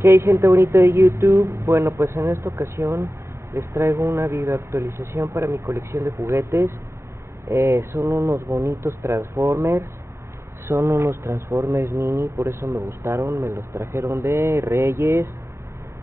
¿Qué hay gente bonita de YouTube? Bueno, pues en esta ocasión les traigo una video actualización para mi colección de juguetes. Eh, son unos bonitos Transformers. Son unos Transformers mini, por eso me gustaron. Me los trajeron de Reyes.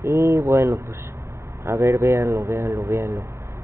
Y bueno, pues a ver, véanlo, véanlo, véanlo.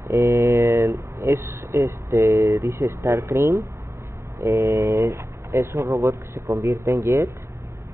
Eh, es este, dice Star Cream. Eh, es un robot que se convierte en jet.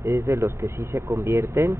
Es de los que sí se convierten.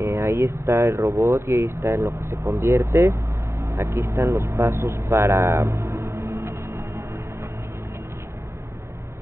Eh, ahí está el robot y ahí está en lo que se convierte. Aquí están los pasos para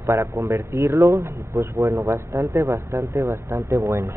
para convertirlo. Y pues bueno bastante bastante bastante bueno.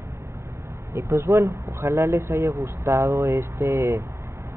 Y pues bueno ojalá les haya gustado este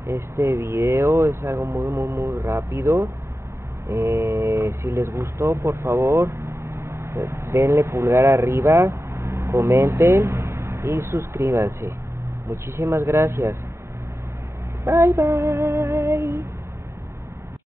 este video. Es algo muy muy muy rápido. Eh, si les gustó por favor denle pulgar arriba comenten y suscríbanse. Muchísimas gracias. Bye bye.